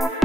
you.